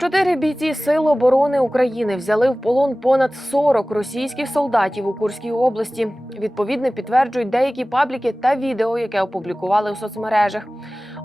Чотири бійці Сил оборони України взяли в полон понад 40 російських солдатів у Курській області. Відповідне підтверджують деякі пабліки та відео, яке опублікували у соцмережах.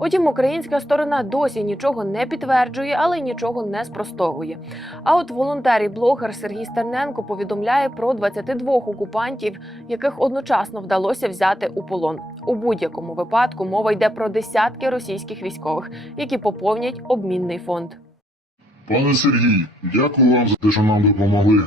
Утім, українська сторона досі нічого не підтверджує, але й нічого не спростовує. А от волонтер і блогер Сергій Стерненко повідомляє про 22 окупантів, яких одночасно вдалося взяти у полон. У будь-якому випадку мова йде про десятки російських військових, які поповнять обмінний фонд. Пане Сергій, дякую вам за те, що нам допомогли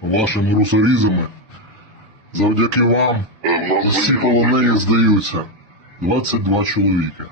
вашими русорізами. Завдяки вам всі полонені здаються. 22 чоловіка.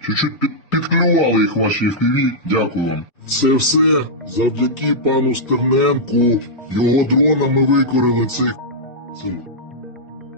Чуть-чуть під, підклювали їх ваші FPV. Дякую вам. Це все завдяки пану Стерненку. Його дронами викорили цих.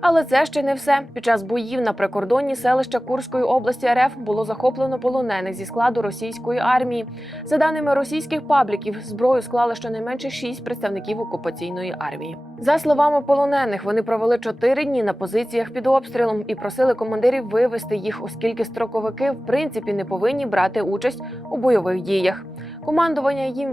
Але це ще не все. Під час боїв на прикордонні селища Курської області РФ було захоплено полонених зі складу російської армії. За даними російських пабліків, зброю склали щонайменше шість представників окупаційної армії. За словами полонених, вони провели чотири дні на позиціях під обстрілом і просили командирів вивести їх, оскільки строковики в принципі не повинні брати участь у бойових діях. Командування їм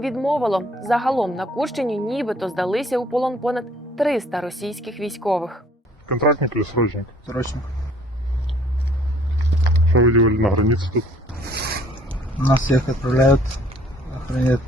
відмовило. Загалом на Курщині нібито здалися у полон понад 300 російських військових. Контрактник или срочник? Срочно. Что вы делали на границе тут? Нас всех отправляют охранять.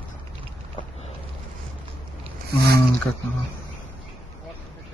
М, Как?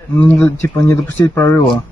Ну, типа не допустить прорыва.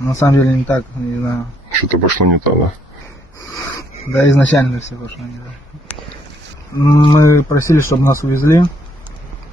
На самом деле не так, не знаю. Что-то пошло не так, да? Да, изначально все пошло не так. Мы просили, чтобы нас увезли,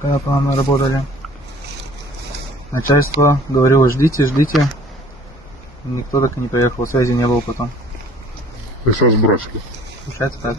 когда по нам работали. Начальство говорило, ждите, ждите. Никто так и не приехал, связи не было потом. То есть вас бросили. Получается так.